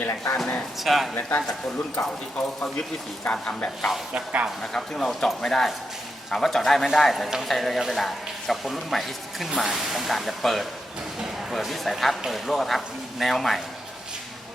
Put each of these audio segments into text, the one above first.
มีแรงต้านแน่ใช่ แรงต้านจากคนรุ่นเก่าที่เขาเขายึดวิธีการทำแบบเก่าแบบเก่านะครับ ซึ่งเราเจาะไม่ได้ ถามว่าเจาะได้ไม่ได้ แต่ต้องใช้ระยะเวลา กับคนรุ่นใหม่ที่ขึ้นมาต้องการจะเปิด เปิดวิสัยทัศน์เปิดโลกทัศน์แนวใหม่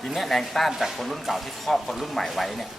ทีเนี้ยแรงต้านจากคนรุ่นเก่าที่ครอบคนรุ่นใหม่ไว้เนี่ย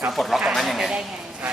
คุณปลดล็อกตรงนั้นยังไงได้ไงใช่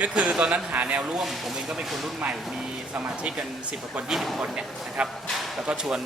ก็คือตอนนั้นหาแนวร่วม ผมเองก็เป็นคนรุ่นใหม่ มีสมาชิกกัน 10กว่าคน 20 คนเนี่ยนะครับ แล้วก็ชวน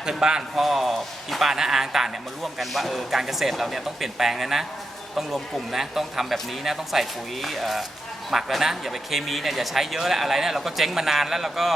เพื่อนบ้านพ่อพี่ป้าน้าอาต่างเนี่ยมาร่วมกันว่าเออการเกษตรเราเนี่ยต้องเปลี่ยนแปลงแล้วนะต้องรวมกลุ่มนะต้องทำแบบนี้นะต้องใส่ปุ๋ยหมักแล้วนะอย่าไปเคมีเนี่ยอย่าใช้เยอะแล้วอะไรเนี่ยเราก็เจ๊งมานานแล้วเราก็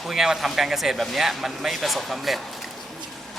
พูดง่ายว่าทำการเกษตรแบบนี้มันไม่ประสบความสำเร็จ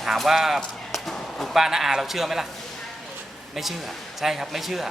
ถามว่าคุณป้าน้าอาเราเชื่อไหมล่ะ ไม่เชื่อใช่ครับไม่เชื่อ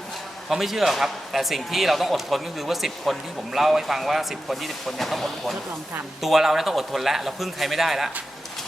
เขาไม่เชื่อหรอกครับ แต่สิ่งที่เราต้องอดทนก็คือว่า 10 คนที่ผมเล่าให้ฟังว่า 10 คน 20 คนเนี่ยต้องอดทน ทดลองทตัวเราเนี่ยต้องอดทนแล้ว เราพึ่งใครไม่ได้แล้ว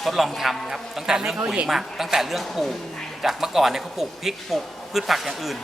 ทดลองทำครับ ตั้งแต่เรื่องปุ๋ยหมักตั้งแต่เรื่องปลูก จากเมื่อก่อนเนี่ยเขาปลูกพริกปลูกพืชผักอย่างอื่น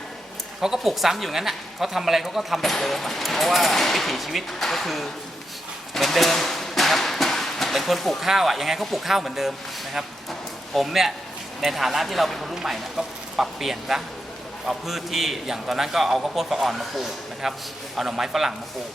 เขาก็ปลูกซ้ำอยู่งั้นอะเขาทำอะไรเขาก็ทำแบบเดิมอะเพราะว่าวิถีชีวิตก็คือเหมือนเดิมนะครับเป็นคนปลูกข้าวอะยังไงเขาปลูกข้าวเหมือนเดิมนะครับ ผมเนี่ยในฐานะที่เราเป็นคนรุ่นใหม่เนี่ยก็ปรับเปลี่ยนซะ เอาพืชที่อย่างตอนนั้นก็เอาข้าวโพดฝักอ่อนมาปลูกนะครับ เอาหน่อไม้ฝรั่งมาปลูก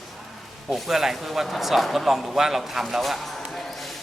ปลูกเพื่ออะไรเพื่อว่าทดสอบทดลองดูว่าเราทำแล้วอะ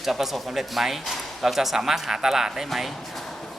จะประสบความสำเร็จไหม เราจะสามารถหาตลาดได้ไหม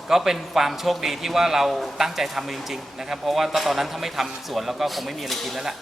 ก็เป็นความโชคดีที่ว่าเราตั้งใจทำมันจริง ๆ นะครับ เพราะว่าตอนนั้นถ้าไม่ทำสวนเราก็คงไม่มีอะไรกินแล้วล่ะ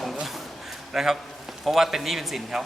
คงก็นะครับ เพราะว่าเป็นหนี้เป็นสินเขา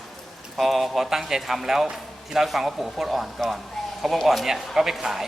พอพอตั้งใจทำแล้วที่เราให้ฟังว่าปลูกข้าวโพดอ่อนก่อนข้าวโพดอ่อนเนี่ยก็ไปขาย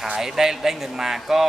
ขายได้ได้เงินมาก็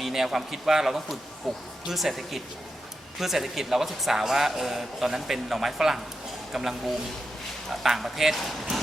มีแนวความคิดว่าเราต้องปลูกปลูกพืชเศรษฐกิจพืชเศรษฐกิจเราก็ศึกษาว่าเออตอนนั้นเป็นดอกไม้ฝรั่งกำลังบูมต่างประเทศ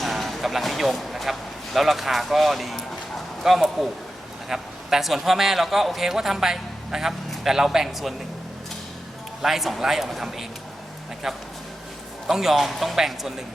อ่ากำลังนิยมนะครับ แล้วราคาก็ดีก็มาปลูกนะครับ แต่ส่วนพ่อแม่เราก็โอเคก็ทำไปนะครับ แต่เราแบ่งส่วนหนึ่งไร่สองไร่เอามาทำเองนะครับ ต้องยอมต้องแบ่งส่วนหนึ่ง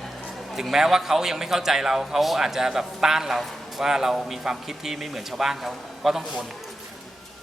ถึงแม้ว่าเขายังไม่เข้าใจเราเขาอาจจะแบบต้านเรา ว่าเรามีความคิดที่ไม่เหมือนชาวบ้านเขาก็ต้องทน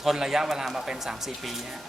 ทนระยะเวลามาเป็น 3-4 ปีนะฮะ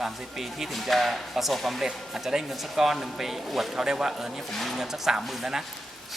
สามสี่ปีที่ถึงจะประสบความสำเร็จ อาจจะได้เงินสักก้อนหนึ่งไปอวดเขาได้ว่าเออเนี่ยผมมีเงินสักสามหมื่นแล้วนะ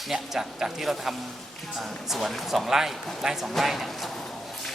เนี่ยจากจากที่เราทำอ่าสวนสองไร่ไร่สองไร่เนี่ย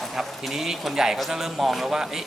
นะครับทีนี้คนใหญ่ก็จะเริ่มมองแล้วว่าเอ๊ะ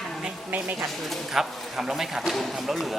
ำมันไม่ไม่ไม่ขาดทุนครับทำแล้วไม่ขาดทุนทำแล้วเหลือ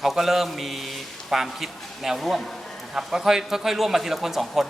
เขาก็เริ่มมีความคิดแนวร่วมนะครับค่อยๆค่อยๆร่วมมาทีละคนสองคน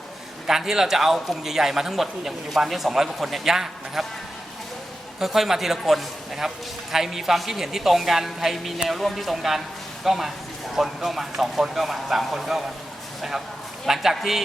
การที่เราจะเอากลุ่มใหญ่ๆมาทั้งหมดอย่างปัจจุบันเนี่ยสองร้อยกว่าคนเนี่ยยากนะครับค่อยๆมาทีละคนนะครับ ใครมีความคิดเห็นที่ตรงกัน ใครมีแนวร่วมที่ตรงกัน ก็มา คนก็มาสองคนก็มาสามคนก็มา นะครับ หลังจากที่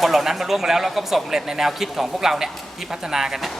คนเหล่านั้นมาร่วมกันแล้วเราก็ประสบความสำเร็จในแนวคิดของพวกเราเนี่ยที่พัฒนากันเนี่ย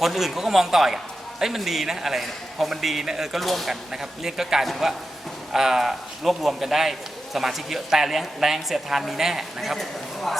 คนอื่นเขาก็มองต่อยอะเอ้ยมันดีนะอะไร พอมันดีนะเออ ก็ร่วมกันนะครับ เรียกก็กลายเป็นว่ารวบรวมกันได้ สมาชิกเยอะแต่แรงแรงเสียดทานมีแน่นะครับ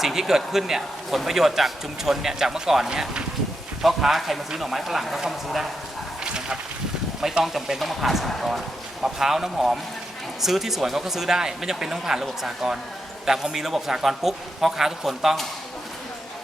สิ่งที่เกิดขึ้นเนี่ยผลประโยชน์จากชุมชนเนี่ยจากเมื่อก่อนเนี่ยพ่อค้าใครมาซื้อหน่อไม้ฝรั่งก็เข้ามาซื้อได้นะครับ ไม่ต้องจำเป็นต้องมาผ่านสหกรณ์มะพร้าวน้ำหอม ซื้อที่สวนเขาก็ซื้อได้ ไม่จำเป็นต้องผ่านระบบสหกรณ์แต่พอมีระบบสหกรณ์ปุ๊บพ่อค้าทุกคนต้อง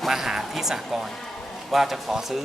มาหาที่สหกรณ์ว่าจะขอซื้อ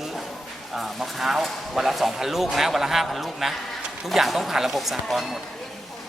อมะพร้าววันละ 2,000 ลูกนะวันละ 5,000 ลูกนะ ทุกอย่างต้องผ่านระบบสหกรณ์หมด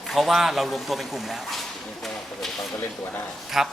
เพราะว่าเรารวมตัวเป็นกลุ่มแล้ว เกษตรกรก็เล่นตัวได้ ครับ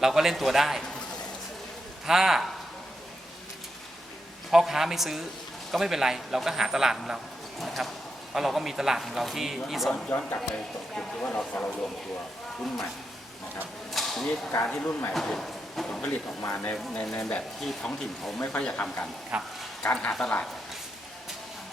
เราก็เล่นตัวได้ ถ้าพ่อค้าไม่ซื้อก็ไม่เป็นไร เราก็หาตลาดของเรานะครับเพราะเราก็มีตลาดของเราที่ที่ย้ส่องนย้อนกลับไปตรงจุดที่ว่าเราพอเรารวมตัวรุ่นใหม่นะครับทีนี้การที่รุ่นใหม่ผลิตผลผลิตออกมาในในในแบบที่ท้องถิ่นเขาไม่ค่อยจะทำกัน ครับ การหาตลาด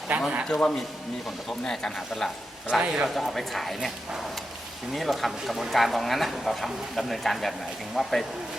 การหาเชื่อว่ามีมีผลกระทบแน่การหาตลาดตลาดใช่ ที่เราจะเอาไปขายเนี่ย ทีนี้เราทำกระบวนการตรงนั้นนะเราทำดำเนินการแบบไหนถึงว่าไป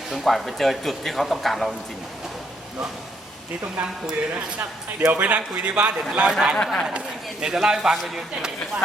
จนกว่าไปเจอจุดที่เขาต้องการเราจริงๆเนาะนี่ต้องนั่งคุยเลยนะ เดี๋ยวไปนั่งคุยที่บ้านเดี๋ยวจะเล่าให้ฟังเดี๋ยวจะเล่าให้ฟังไปยืนว่า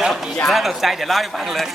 แล้วน่าสนใจเดี๋ยวเล่าให้ฟังเลย